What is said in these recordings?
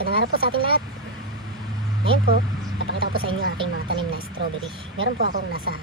Magandang araw po sa ating lahat. Ngayon po, papakita ko po sa inyo ang aking mga tanim na strawberry. Meron po akong nasa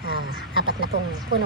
ah, apat na pong puno.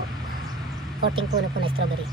14 puno po na strawberry.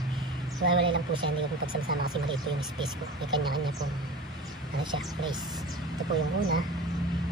Iwawalay lang po siya, hindi ko po kasi maliit po yung space po. May kanya-kanya pong ano siya, place. Ito po yung una.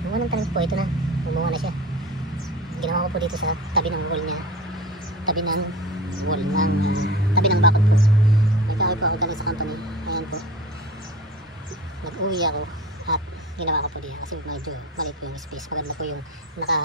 Yung unang tanim po, ito na. Bumunga na siya. Ginawa ko po dito sa tabi ng wall niya. Tabi ng wall ng ah, tabi ng bakod po. Ikaw po ako galing sa company. Ayan po nag-uwi ako at ginawa ko po diyan kasi medyo maliit po yung space. Maganda po yung naka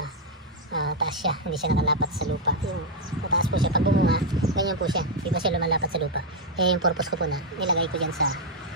ah, taas siya. Hindi siya nakalapat sa lupa. Yung mataas po siya. Pag bumunga ganyan po siya. Hindi pa siya lumalapat sa lupa? Eh yung purpose ko po na nilagay ko dyan sa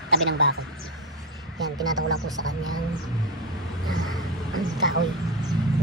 tabi ng bakod yan pinatong ko lang po sa kanyang ah, kahoy.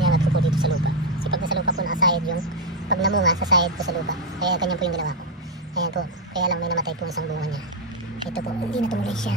Niyangat ko po dito sa lupa. Kasi pag nasa lupa po nakasayad yung pag namunga sasayad po sa lupa. Kaya ganyan po yung ginawa ko. Ayan po. Kaya lang may namatay po isang bunga niya. Ito po. Hindi na tumuloy siya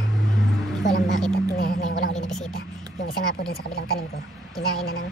hindi ko alam bakit at na, ngayon ko lang uli na bisita. Yung isa nga po dun sa kabilang tanim ko, kinain na ng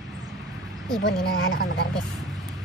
ibon, hinahanap ko mag-harvest.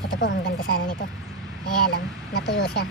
Ito po, ang ganda sana nito. Kaya lang, natuyo siya.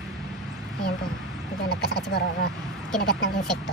Ayan po, medyo nagkasakit siguro o kinagat ng insekto.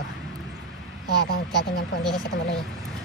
Kaya gan- kaya ganyan po, hindi siya tumuloy.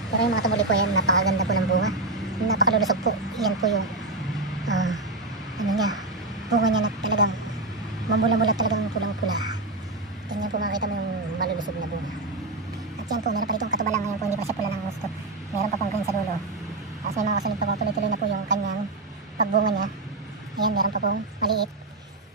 Pero yung mga tumuloy po yan, napakaganda po ng bunga. Napakalulusog po. Yan po yung, ah, ano niya, bunga niya na talagang mamula-mula talagang pulang-pula. Ganyan po makita mo yung malulusog na bunga. At yan po, meron pa ditong katubalang ngayon po, hindi pa siya pula ng gusto. Meron pa pong green sa dulo. Tapos may mga kasunod pa po, tuloy-tuloy na po yung kanyang pagbunga niya. Ayan, meron pa pong maliit.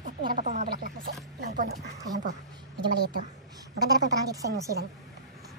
At meron pa pong mga bulaklak kasi yung puno. Ayan po, medyo maliit to. Maganda na po yung parang dito sa New Zealand.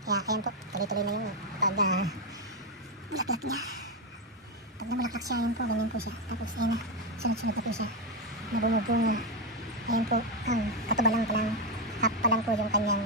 Kaya ayan po, tuloy-tuloy na yung pag uh, bulaklak niya. Pag namulaklak siya, ayan po, ganyan po siya. Tapos ayan na, sunod-sunod na po siya. Na bumubunga. Ayan po, ang katubalang pa lang. Half pa lang po yung kanyang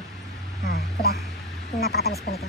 ah, pula napakatamis po nito.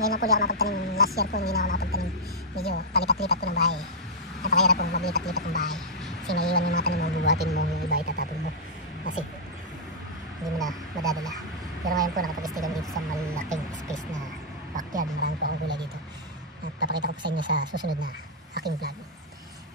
Ngayon po ako mapagtanim. Last year po hindi na ako nakapagtanim. Medyo palipat-lipat po ng bahay. Napakahirap po maglipat-lipat ng bahay. Kasi naiiwan yung mga tanim mo, bubuhatin mo, yung iba itatapon mo. Kasi hindi mo na madadala. Pero ngayon po nakapag-stay kami dito sa malaking space na backyard. Marami po akong gulay dito. Papakita ko po sa inyo sa susunod na aking vlog.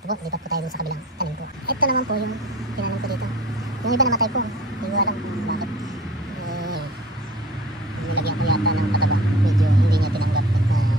Ito po, lipat po tayo sa kabilang tanim po. Ito naman po yung tinanim ko dito. Yung iba namatay po. Hindi ko alam bakit. Yata ng pataba. Medyo hindi niya tinanggap at uh,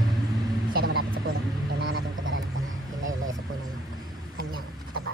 siya na malapit sa puno. Nga natin pag-aralan pa na ilayo-layo sa puno yung kanyang pataba.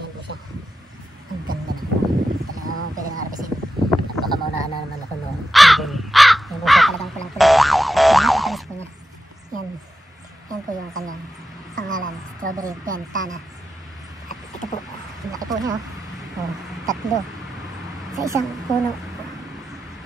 Yan po siya. Ang ganda na. Talagang pwede nga harvestin. At baka maunahan na naman ako no. Yan Yan po siya talagang kulang-kulang. Napakatamis po. Yan. Yan po yung kanyang pangalan. Strawberry Ventana. At ito po. Ang laki po niya oh. Oh, tatlo. Sa isang puno.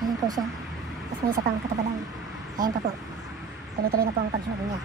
Ayan po siya. Tapos may isa pang katabalan. Ayan pa po. Tuloy-tuloy na po ang pagsunod niya.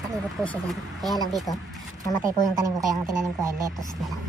Palibot po siya dyan. Kaya lang dito, namatay po yung tanim ko. Kaya ang tinanim ko ay lettuce na lang.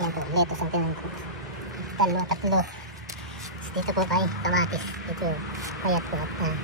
Ayan po, lettuce ang tinanim ko. Dalawa, tatlo. Dito po kay kamatis. Ito, payat po at uh,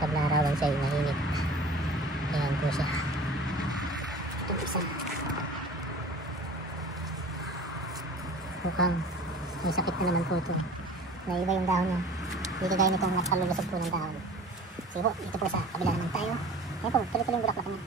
pag naarawan siya ay mainit. Ayan po siya. Ito isa. Mukhang may sakit na naman po ito. Naiba yung dahon niya. Hindi kagaya nitong nakalulusog po ng dahon. Sige po, dito po sa kabila naman tayo. Ayan po, tuloy-tuloy yung bulaklak niya.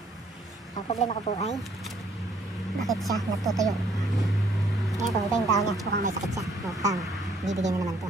Ang problema ko po ay bakit siya nagtutuyo. Ayan po, iba yung dahon niya. Mukhang may sakit siya. Mukhang bibigyan na naman to.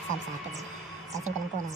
nag-subscribe sa akin. Pansin ko lang po na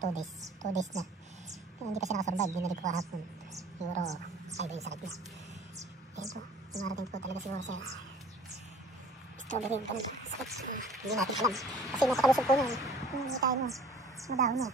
2 days. 2 days na. Kung hindi pa siya nakasurvive, binalik ko kahapon. Siguro, ay ba yung sakit na. Ayan po, narating po talaga siguro sa strawberry. Ganun sakit. Hindi natin alam. Kasi nasa kalusog po nun. Hindi tayo nun. Madaon na.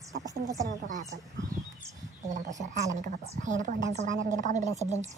Tapos binalik ko naman po kahapon. Hindi ko lang po sure. Ah, alamin ko pa po. Ayan na po, ang dami kong runner. Hindi na po ako bibili ng siblings.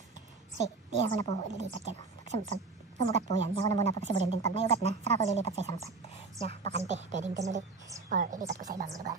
Sweet. Iyan ko na po ililipat yan. Pagsampag pag umugat po yan, yan ko na muna papasibulin din. Pag may ugat na, saka ko lilipat sa isang pot na pakante. Pwedeng tumuli or ilipat ko sa ibang lugar.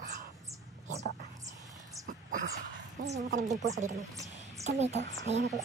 Ayan po. Ah, yung tanim din po ako dito. Tomato. Ayan po.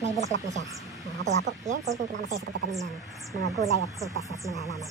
May bulaklak na siya. Nakakatuwa po. Yan po yung pinakamasaya sa pagtatanim ng mga gulay at prutas at mga halaman.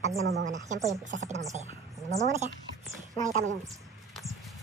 Pag namumunga na, yan po yung isa sa pinakamasaya. Namumunga na siya, nakita mo yung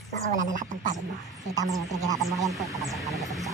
makawala na lahat ng pagod mo. Kita mo yung pinaghirapan mo. Ayan po, kapag malulusog siya.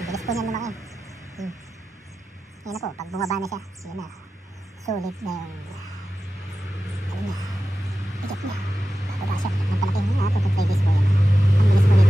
Ang bilis po niyan lumaki. Hmm. Ayan na po, pag bumaba na siya, yun na. Sulit na yung, ano niya, ikip niya. Bababa siya ng palaking, ah, 2 to 3 days po yan. Ang bilis po niya.